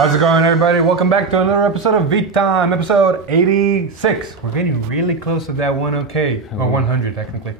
How's it going, everybody? Welcome back to another episode of V Time, episode 86. We're getting really close to that 1OK, or 100 technically.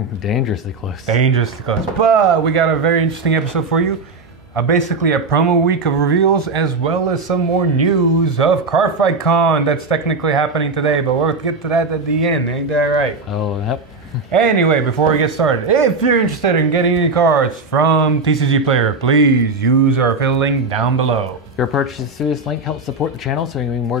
Dangerously close. Dangerously close. But we got a very interesting episode for you. Uh, basically, a promo week of reveals, as well as some more news of Cardfight Con that's technically happening today. But we'll get to that at the end, ain't that right? Oh, yep. Anyway, before we get started, if you're interested in getting any cards from TCGplayer, please use our affiliate link down below. Your purchase through this link helps support the channel, so we can doing more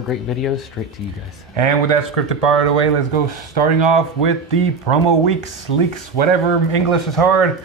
great videos straight to you guys. And with that scripted part of the way, let's go starting off with the promo weeks, leaks, whatever, English is hard.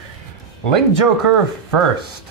Link Joker first.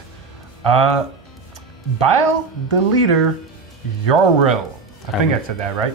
Uh, Bile the leader, Yoril. I think I said that right.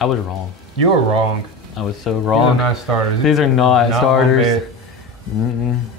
I was wrong. You were wrong. I was so wrong. These are not starters. These are not, Not starters. bit.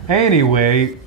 Anyway,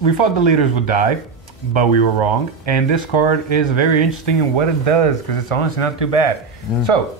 we thought the leaders would die, but we were wrong. And this card is very interesting in what it does because it's honestly not too bad. Mm. So,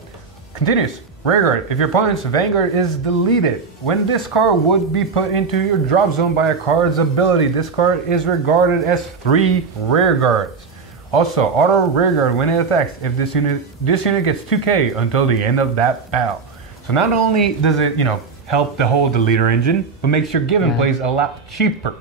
continues. Rearguard. If your opponent's Vanguard is deleted, when this card would be put into your drop zone by a card's ability, this card is regarded as three rearguards. Also, auto rearguard when it attacks. If this unit this unit gets 2k until the end of that battle. So not only does it, you know, help the whole deleter engine, but makes your given plays a lot cheaper.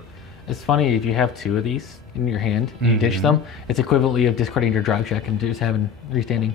It's funny if you have two of these in your hand and you ditch them, it's equivalently of discarding your drive check and just having restanding.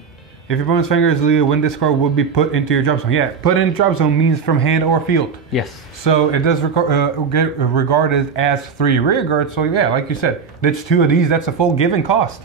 If your opponent's finger is deleted, when this card would be put into your drop zone. Yeah, put in drop zone means from hand or field. Yes. So it does reco- uh, get regarded as three rear guards. So yeah, like you said, that's two of these. That's a full given cost.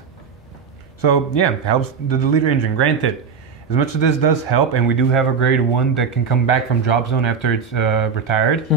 So yeah, helps the deleter engine. Granted, as much as this does help, and we do have a grade one that can come back from drop zone after it's uh, retired.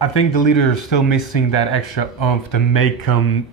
I think the leader is still missing that extra oomph to make them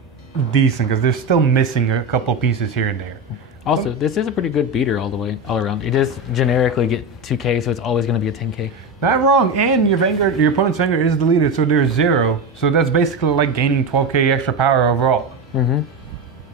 decent because they're still missing a couple pieces here and there. Also, this is a pretty good beater all the way, all around. It does generically get 2k, so it's always going to be a 10k. Not wrong, and your vanguard, your opponent's vanguard is deleted, so there's zero. So that's basically like gaining 12k extra power overall. Mm-hmm.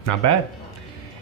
Not bad.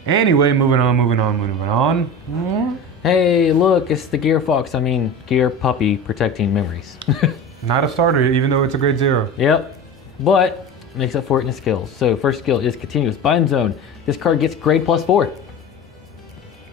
Anyway, moving on, moving on, moving on. Hey, look, it's the Gear Fox. I mean, Gear Puppy protecting memories. Not a starter, even though it's a grade zero. Yep. But makes up for it in skills. So first skill is continuous bind zone. This card gets grade plus four.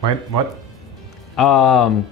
Wait, what? Um,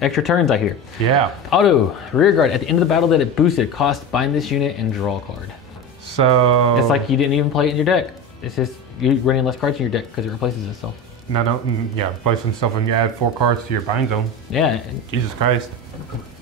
extra turns I hear. Yeah. Auto rear guard at the end of the battle that it boosted cost bind this unit and draw a card. So It's like you didn't even play it in your deck. It's just you're running less cards in your deck because it replaces itself. no, no, mm, yeah, placing stuff and you add four cards to your bind zone. Yeah, Jesus Christ.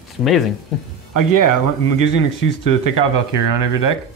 it's amazing. Uh, yeah, it gives you an excuse to take out Valkyrie out of your deck.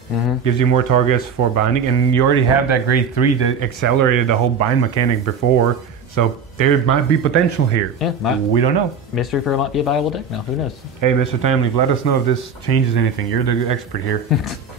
Gives you more targets for binding, and you already have that grade three that accelerated the whole bind mechanic before. So there might be potential here. Yeah, might. we don't know. Mystery Flare might be a viable deck now. Who knows? Hey, Mr. Timely, let us know if this changes anything. You're the expert here.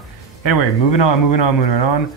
anyway, moving on, moving on, moving on.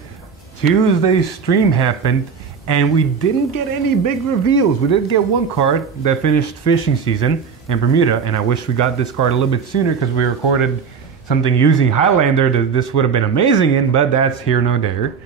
Tuesday's stream happened, and we didn't get any big reveals. We did get one card that finished fishing season in Bermuda, and I wish we got this card a little bit sooner because we recorded something using Highlander that this would have been amazing in, but that's here no there.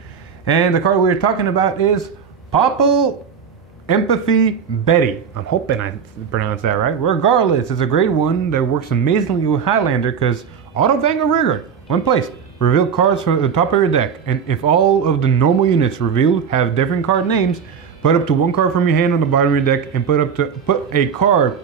And the card we are talking about is Popple Empathy Betty. I'm hoping I pronounced that right. Regardless, it's a great one that works amazingly with Highlander because Auto Vanguard Rearguard, when placed, reveal cards from the top of your deck. And if all of the normal units revealed have different card names, put up to one card from your hand on the bottom of your deck and put up to put a card,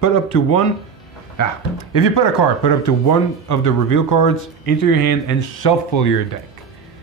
put up to one. Ah, if you put a card, put up to one of the reveal cards into your hand and shuffle your deck.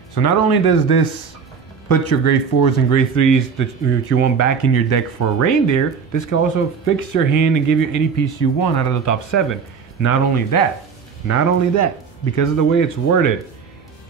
So not only does this put your grade fours and grade threes that you want back in your deck for a reindeer, this can also fix your hand and give you any piece you want out of the top seven. Not only that, not only that, because of the way it's worded,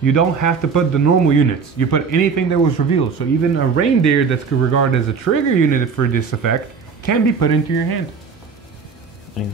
you don't have to put the normal units. You put anything that was revealed. So even a reindeer that's regarded as a trigger unit for this effect can be put into your hand.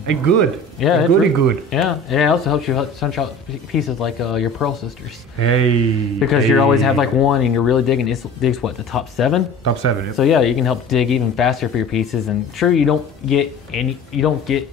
A good. yeah, a goody good. Yeah, yeah. It also helps you cinch out pieces like uh, your Pearl Sisters Hey. because you always have like one and you're really digging. It digs what the top seven. top seven. So yeah, you can help dig even faster for your pieces. And sure, you don't get any, you don't get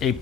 a,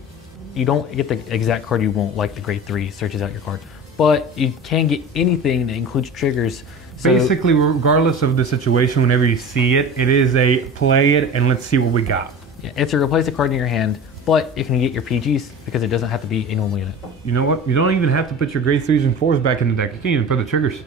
you don't get the exact card you want, like the grade three searches out your card, but you can get anything that includes triggers. So, Basically, regardless of the situation, whenever you see it, it is a play it and let's see what we got. yeah, it's a replace a card in your hand, but it can get your PGs because it doesn't have to be a normal unit. You know what? You don't even have to put your grade threes and fours back in the deck. You can even put the triggers.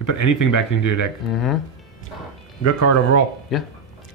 You put anything back into your deck. Mm-hmm. Good card overall. Yeah.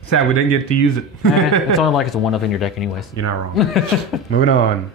Sad we didn't get to use it. Eh, it's only like it's a one up in your deck, anyways. You're not wrong. Moving on.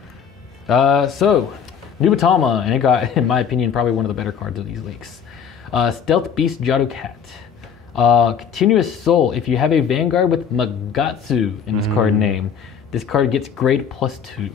Uh, so, Nubatama, and it got, in my opinion, probably one of the better cards of these leaks. Uh, Stealth Beast Jado Cat. Uh, Continuous Soul. If you have a Vanguard with Magatsu in this card name, this card gets grade plus two.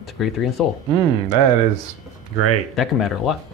It's grade three in Soul. Mm, that is great. That can matter a lot.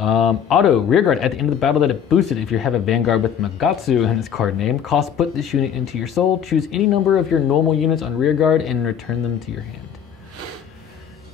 Um, auto rearguard at the end of the battle that it boosted. If you have a Vanguard with Magatsu in its card name, cost put this unit into your soul. Choose any number of your normal units on rearguard and return them to your hand.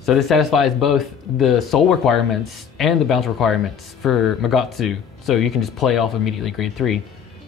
So this satisfies both the soul requirements and the bounce requirements for Magatsu. So you can just play off immediately grade three.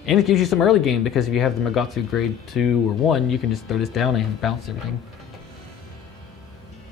And it gives you some early game because if you have the Magatsu grade two or one, you can just throw this down and bounce everything.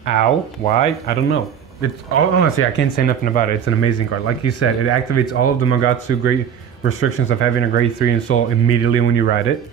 Ow. Why? I don't know. It's honestly, I can't say nothing about it. It's an amazing card. Like you said, it activates all of the Magatsu great restrictions of having a grade three in soul immediately when you ride it.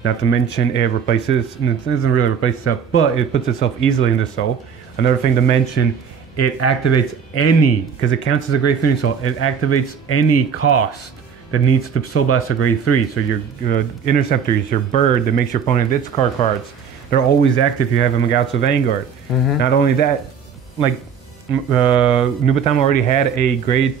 Not to mention it replaces, and it doesn't really replace itself, but it puts itself easily into soul. Another thing to mention, it activates any, because it counts as a grade three in soul, it activates any cost that needs to soul blast a grade three. So your uh, interceptors, your bird that makes your opponent discard cards, they're always active if you have a Magatsu Vanguard. Not only that, like uh, Nubatama already had a grade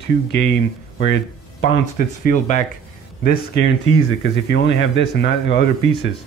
two game where it bounced its field back. This guarantees it because if you only have this and not the other pieces,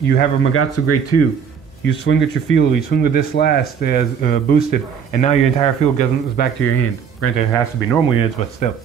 you have a Magatsu grade two. You swing at your field, you swing with this last as uh, boosted, and now your entire field goes back to your hand. Granted, it has to be normal units, but still.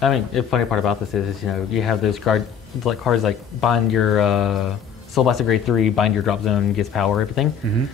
I mean, the funny part about this is, is you know, you have those card, like cards like bind your uh, Soul Blaster Grade Three, bind your drop zone, gets power, everything. Mm-hmm.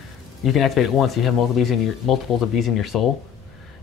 You can activate it once. You have multiple of these in your multiples of these in your soul.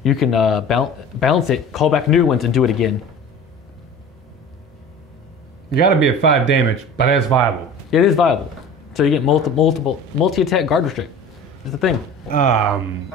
You can uh, bal- balance it, call back new ones, and do it again. You gotta be at five damage, but that's viable. It is viable. So you get multi- multiple multi attack guard restrict. That's the thing. Um,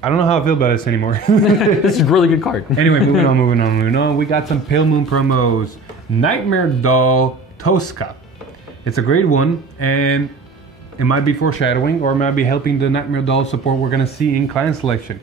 I don't know how I feel about this anymore. this is a really good card. Anyway, moving on, moving on, moving on. We got some Pale Moon promos. Nightmare Doll Tosca. It's a grade one, and it might be foreshadowing or it might be helping the Nightmare Doll support we're gonna see in clan selection.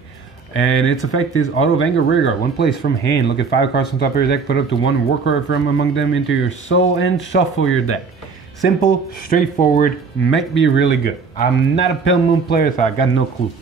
And its effect is Auto Vanguard Rearguard. One place from hand. Look at five cards on top of your deck. Put up to one worker from among them into your soul and shuffle your deck. Simple, straightforward, might be really good. I'm not a Pale Moon player, so I got no clue.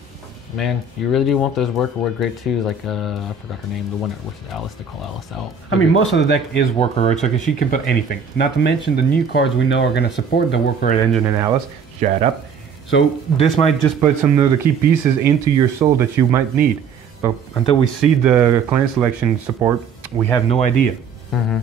Man, you really do want those worker word grade twos, like uh, I forgot her name, the one that works with Alice to call Alice out. I mean, most of the deck is Worker Road, so she can put anything. Not to mention the new cards we know are going to support the Worker Road engine in Alice. Shut up. So this might just put some of the key pieces into your soul that you might need. But until we see the clan selection support, we have no idea. Mm -hmm.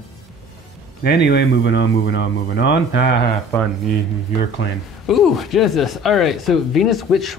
Anyway, moving on, moving on, moving on. Ah, fun. You, your clan. Ooh, Genesis. All right, so Venus Witch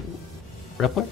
Repler?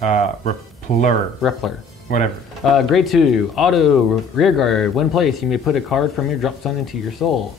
Uh, Repler. Repler. Whatever. Uh, grade two, auto rearguard. One place, you may put a card from your drop zone into your soul.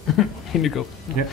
Here you go. Yeah.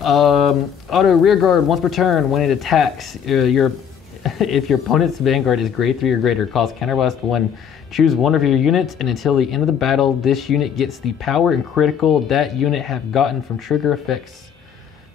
Um, auto rearguard once per turn when it attacks. Uh, your if your opponent's vanguard is grade three or greater, cause counterblast one. Choose one of your units, and until the end of the battle, this unit gets the power and critical that unit have gotten from trigger effects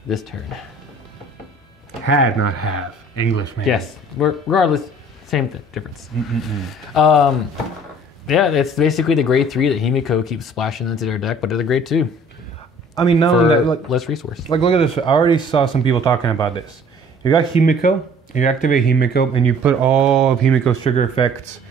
this turn. Had, not have. English, man. Yes, regardless, same th- difference. Um, yeah, it's basically the grade three that Himiko keeps splashing into their deck, but they're the grade two I mean, no, for that, like, less resource. Like, look at this. I already saw some people talking about this. You got Himiko, you activate Himiko, and you put all of Himiko's trigger effects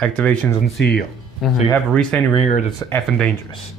activations on CEO. So you have a restanding ringer that's effing dangerous.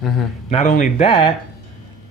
Not only that,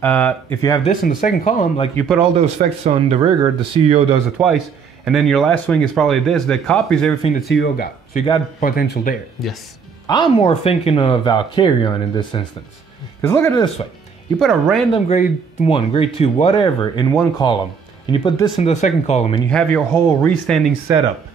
uh, if you have this in the second column, like you put all those effects on the rigger, the CEO does it twice, and then your last swing is probably this that copies everything that CEO got. So you got potential there. Yes. I'm more thinking of Valkyrion in this instance. Because look at it this way. You put a random grade 1, grade 2, whatever, in one column, and you put this in the second column, and you have your whole restanding setup.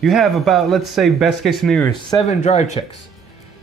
You have about, let's say, best case scenario, seven drive checks.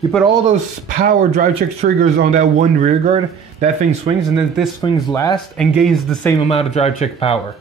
You put all those power drive check triggers on that one rear guard, that thing swings, and then this swings last and gains the same amount of drive check power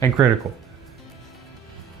and critical.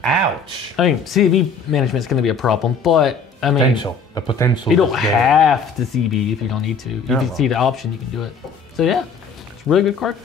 Ouch. I mean, CB management is going to be a problem, but I mean, Potential. The potential. you don't is have to CB if you don't need to. If Yeah, you well. see the option, you can do it. So yeah, it's a really good card.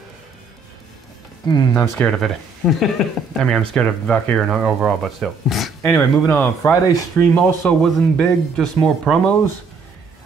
Mm, I'm scared of it. I mean, I'm scared of Valkyrie overall, but still. anyway, moving on. Friday's stream also wasn't big, just more promos.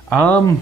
Um,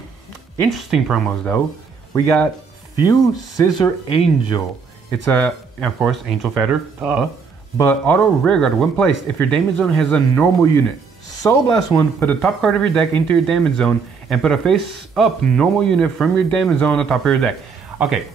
interesting promos though. We got Few Scissor Angel. It's a, of course, Angel Feather. Duh. But auto rearguard when placed if your damage zone has a normal unit. Soul Blast 1, put the top card of your deck into your damage zone and put a face up normal unit from your damage zone on the top of your deck. Okay,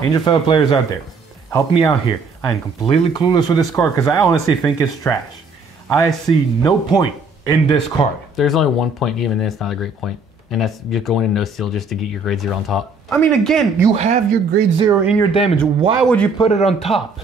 Angel Feather players out there, help me out here. I am completely clueless with this card because I honestly think it's trash. I see no point in this card. There's only one point, even then it's not a great point. And that's you're going in no seal just to get your grade zero on top. I mean, again, you have your grade zero in your damage. Why would you put it on top?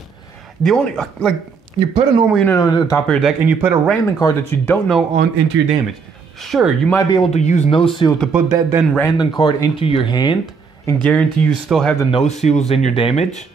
The only like you put a normal unit on the top of your deck and you put a random card that you don't know on into your damage. Sure, you might be able to use no seal to put that then random card into your hand and guarantee you still have the no seals in your damage.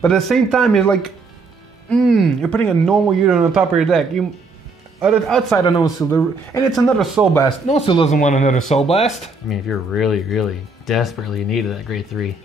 But at the same time, it's like, mm, you're putting a normal unit on the top of your deck. You outside of no seal, and it's another soul blast. No seal doesn't want another soul blast. I mean, if you're really, really desperately in need of that grade three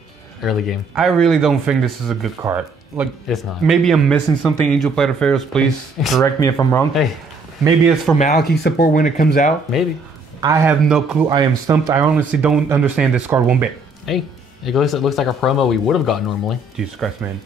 early game, I really don't think this is a good card. Like, it's not. maybe I'm missing something. Angel Player Pharaohs, please correct me if I'm wrong. Hey, Maybe it's for Maliki support when it comes out. maybe. I have no clue. I am stumped. I honestly don't understand this card one bit. Hey, at least it looks like a promo we would have got normally. Jesus Christ, man.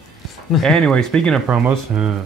anyway, speaking of promos, uh,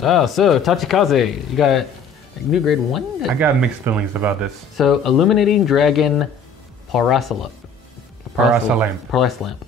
Oh, so Tachikaze, you got new grade one. I got mixed feelings about this. So, Illuminating Dragon Parasalamp. Parasalamp. Parasalamp.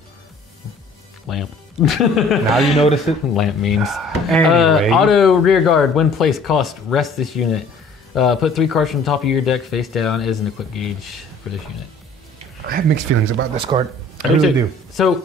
Lamp. now you notice it. Lamp means. Anyway, Uh, auto rear guard, when placed, cost, rest this unit. Uh, put three cards from the top of your deck face down as an equip gauge for this unit. I have mixed feelings about this card. I Me really too. do. So,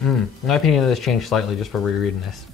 hmm, my opinion of this changed slightly just for rereading this.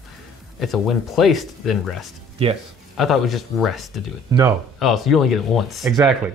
It's a when placed, then rest. Yes. I thought it was just rest to do it. No. Oh, so you only get it once. Exactly.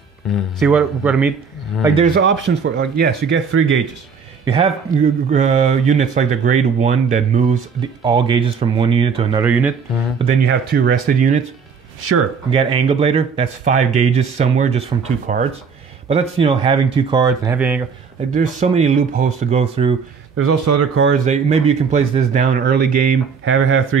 Mm. See what what I mean? Like there's options for like yes, you get three gauges. You have uh, units like the grade one that moves the, all gauges from one unit to another unit, Mm-hmm. but then you have two rested units. Sure, you get Angle Blader. That's five gauges somewhere just from two cards. But that's you know having two cards and having Angle. Like there's so many loopholes to go through. There's also other cards that maybe you can place this down early game, have it have three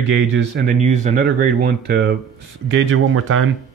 gauges, and then use another grade one to gauge it one more time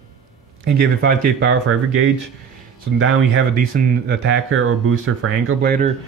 and give it 5k power for every gauge. So now you have a decent attacker or booster for Ankle Blader.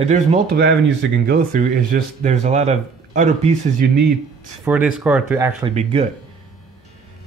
Like there's multiple avenues you can go through. It's just there's a lot of other pieces you need for this card to actually be good.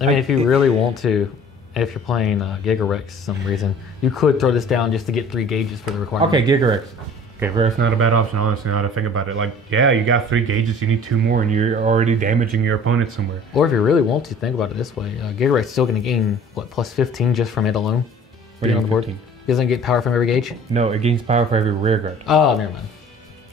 I mean, if you really want to, if you're playing uh, Gigarex for some reason, you could throw this down just to get three gauges for the requirement. Okay, Gigarex. Okay, Verif's not a bad option, honestly, now that I think about it. Like, yeah, you got three gauges, you need two more, and you're already damaging your opponent somewhere. Or if you really want to, think about it this way: uh, Gigarex is still going to gain what plus 15 just from it alone. What do you on mean the board. 15? Doesn't get power from every gauge. No, it gains power for every rear guard. Oh, never mind.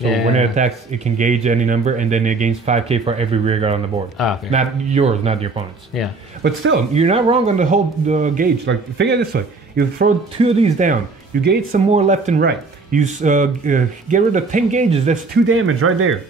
So when it attacks, it can gauge any number, and then it gains 5k for every rear guard on the board. Ah, fair. Not yours, not your opponent's. yeah. But still, you're not wrong on the whole the gauge. Like, think of it this way: you throw two of these down, you gauge some more left and right. You uh, uh, get rid of ten gauges. That's two damage right there.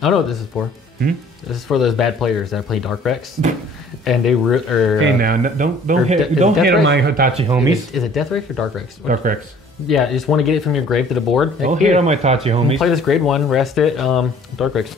I don't know what this is for. Hmm? This is for those bad players that play Dark Rex, and they re- or, Hey, uh, now don't don't hit is don't it hit on my Hitachi homies. Is it, is it Death Rex or Dark Rex? Dark Rex. Yeah, you just want to get it from your grave to the board. Don't Here, hit on my Tachi homies. Play this grade one, rest it. Um, Dark Rex.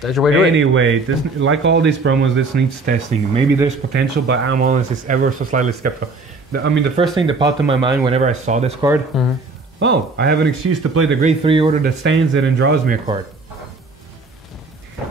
That's your way to. Anyway, this like all these promos, this needs testing. Maybe there's potential, but I'm honestly ever so slightly skeptical. The- I mean, the first thing that popped in my mind whenever I saw this card, Mm-hmm. oh, I have an excuse to play the grade three order that stands it and draws me a card.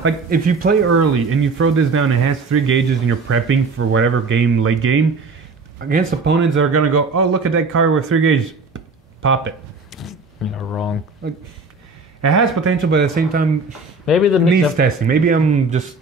Like if you play early and you throw this down, it has three gauges and you're prepping for whatever game, late game, against opponents that are gonna go, oh, look at that card with three gauges, pop it. You know, wrong. like It has potential, but at the same time, Maybe the, needs the testing. Maybe I'm just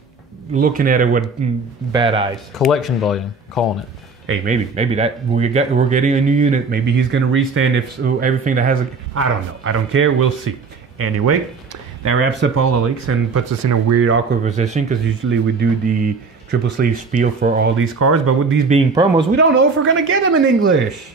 looking at it with mm, bad eyes. collection volume, calling it. Hey, maybe, maybe that we get we're getting a new unit. Maybe he's gonna restand if so, everything that has a. I don't know. I don't care. We'll see. Anyway, that wraps up all the leaks and puts us in a weird, awkward position because usually we do the triple sleeve spiel for all these cards, but with these being promos, we don't know if we're gonna get them in English.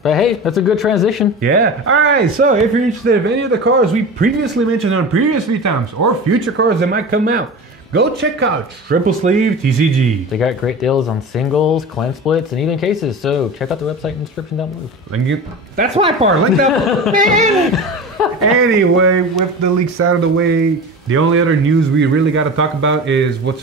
But hey, that's a good transition. Yeah. All right. So if you're interested in any of the cards we previously mentioned on previous V times or future cards that might come out, go check out Triple Sleeve TCG. They got great deals on singles, clan splits, and even cases. So check out the website in the description down below. Link it- That's my part. Link that. Man. Anyway, with the leaks out of the way, the only other news we really got to talk about is what's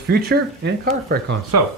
future and Cardfight Con. So,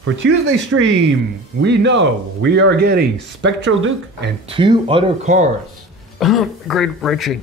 For Tuesday stream, we know we are getting Spectral Duke and two other cards. Great breaching.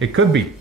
It could be.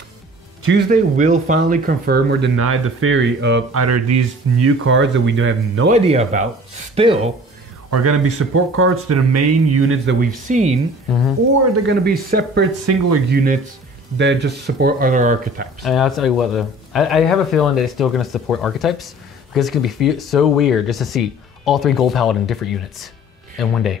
Tuesday will finally confirm or deny the theory of either these new cards that we have no idea about still are going to be support cards to the main units that we've seen, mm-hmm. or they're going to be separate singular units that just support other archetypes. And I'll tell you what, though. I, I have a feeling that it's still going to support archetypes because it's going to be so weird just to see all three gold paladin different units in one day.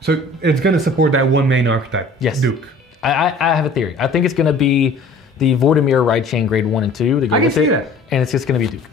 So it's going to support that one main archetype, Yes. Duke. I, I, I have a theory. I think it's going to be the Vortimir Ride Chain Grade 1 and 2 to go I can with see it. that. And it's just going to be Duke.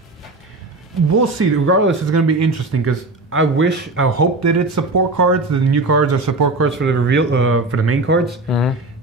We'll see. Regardless, it's going to be interesting because I wish, I hope that it's support cards. The new cards are support cards for the reveal, uh, for the main cards.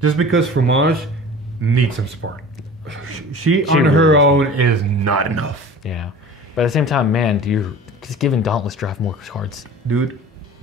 Just because Fromage needs some support. She, on really her own is not enough, Yeah. But at the same time, man, you're just giving Dauntless Draft more cards. dude.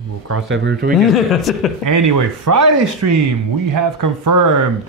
We'll cross that bridge when we get there. anyway, Friday stream we have confirmed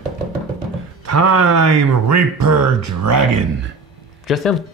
Time Reaper Dragon. Just him.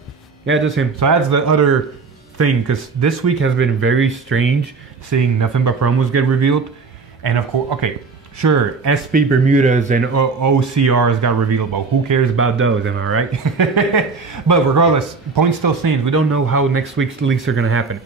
Yeah, just him. So that's the other thing, because this week has been very strange seeing nothing but promos get revealed. And of course, okay, sure, SP Bermudas and o- OCRs got revealed, but who cares about those, am I right? but regardless, point still stands. We don't know how next week's leaks are going to happen.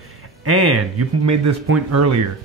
And you made this point earlier.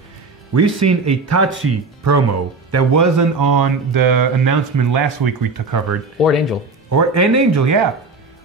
We've seen a Tachi promo that wasn't on the announcement last week we covered. Or an Angel. Or an Angel, yeah.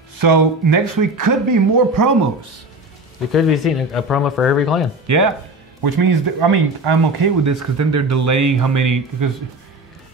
So next week could be more promos. We could be seeing a, a promo for every clan. Yeah, which means th- I mean I'm okay with this because then they're delaying how many because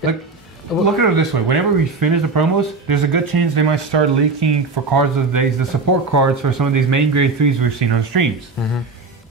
like uh, look at it this way: whenever we finish the promos, there's a good chance they might start leaking for cards of the days, the support cards for some of these main grade threes we've seen on streams. Mm-hmm.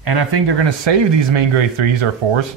And I think they're gonna save these main grade threes or fours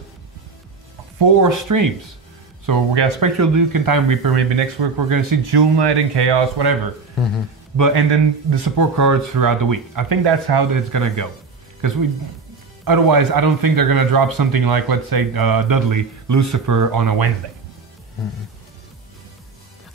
for streams. So we got Spectral Duke and Time Reaper. Maybe next week we're gonna see Jewel Knight and Chaos, whatever. But and then the support cards throughout the week. I think that's how it's gonna go. Because we, otherwise, I don't think they're gonna drop something like, let's say, uh, Dudley Lucifer on a Wednesday.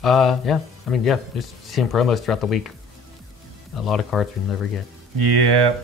Uh, yeah. I mean, yeah, just seeing promos throughout the week. A lot of cards we never get. Yeah,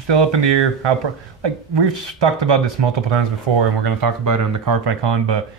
still up in the air. How pro- like we've talked about this multiple times before, and we're gonna talk about it on the Card Con. But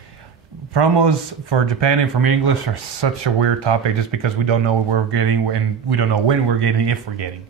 promos for Japan and from English are such a weird topic, just because we don't know what we're getting and we don't know when we're getting, if we're getting.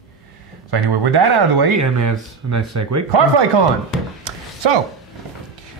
So anyway, with that out of the way, and as a nice segue, Card Con. So,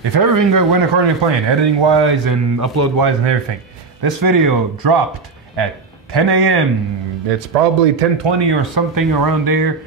if everything went according to plan, editing wise and upload wise and everything, this video dropped at 10 a.m. It's probably 10:20 or something around there.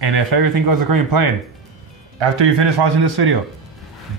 And if everything goes according to plan, after you finish watching this video,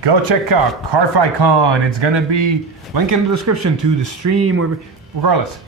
go check out Cardfight Con. It's gonna be link in the description to the stream. Or regardless,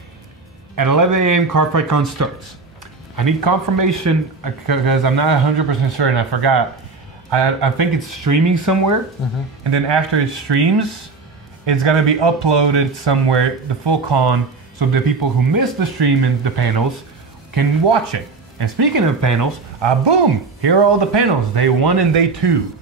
at 11 a.m. Cardfight Con starts. I need confirmation uh, because I'm not 100% sure and I forgot. I, I think it's streaming somewhere, mm-hmm. and then after it streams, it's gonna be uploaded somewhere, the full con, so the people who missed the stream and the panels can watch it. And speaking of panels, uh, boom! Here are all the panels, day one and day two.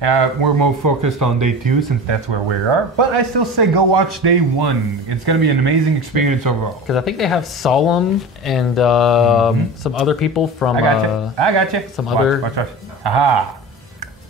Uh, we're more focused on day two since that's where we are, but I still say go watch day one. It's gonna be an amazing experience overall. Because I think they have Solemn and um, some other people from. I got uh, you. I got you. some Watch, other- Watch, watch. Aha!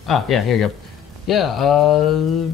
Ah, yeah, here you go. Yeah. Uh,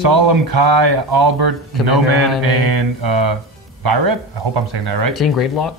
Solemn, Kai, Albert, Commander Jaime. and uh, Virep. I hope I'm saying that right. Team Gradelock.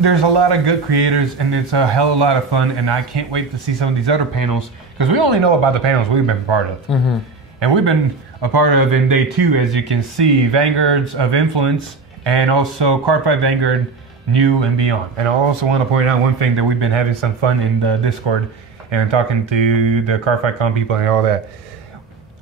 There's a lot of good creators, and it's a hell of a lot of fun. And I can't wait to see some of these other panels because we only know about the panels we've been part of, mm-hmm. and we've been a part of in day two, as you can see, Vanguards of Influence, and also Cardfight Vanguard New and Beyond. And I also want to point out one thing that we've been having some fun in the Discord and talking to the Cardfight Con people and all that.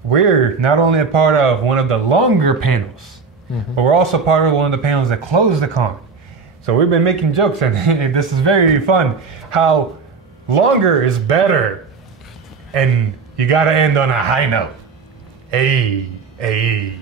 We're not only a part of one of the longer panels, mm-hmm. but we're also part of one of the panels that close the con. So we've been making jokes, and this is very fun. How longer is better, and you gotta end on a high note. Hey, hey.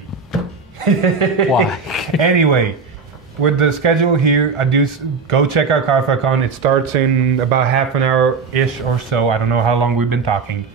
Why? anyway, with the schedule here, I do go check out Cardfight Con. It starts in about half an hour ish or so. I don't know how long we've been talking.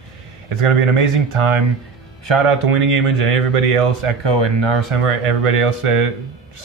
It's gonna be an amazing time. Shout out to Winning Image and everybody else, Echo and Nara Samurai, everybody else that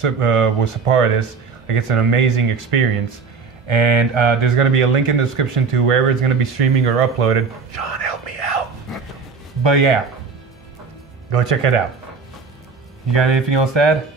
uh, was a part of this. Like it's an amazing experience. And uh, there's going to be a link in the description to wherever it's going to be streaming or uploaded. Sean, help me out. But yeah, go check it out. You got anything else to add?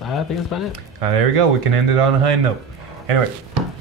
I think that's about it. Uh, there we go. We can end it on a high note. Anyway,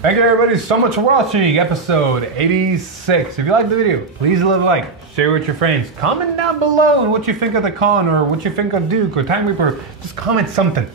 thank you everybody so much for watching episode 86. If you liked the video, please leave a like, share with your friends, comment down below what you think of the con or what you think of Duke or Time Reaper. Just comment something.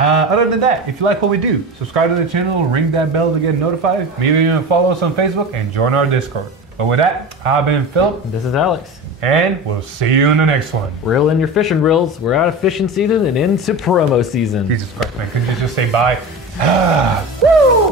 Uh, other than that, if you like what we do, subscribe to the channel, ring that bell to get notified. Maybe even follow us on Facebook and join our Discord. But with that, I've been Phil, This is Alex. and we'll see you in the next one. Reel in your fishing reels. We're out of fishing season and into promo season. Jesus Christ, man, Couldn't you just say bye? Ah.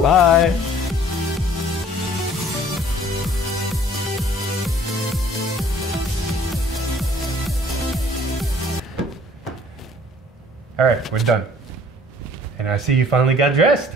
Bye. All right, we're done. And I see you finally got dressed.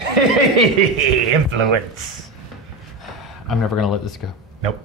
Influence. I'm never gonna let this go. Nope.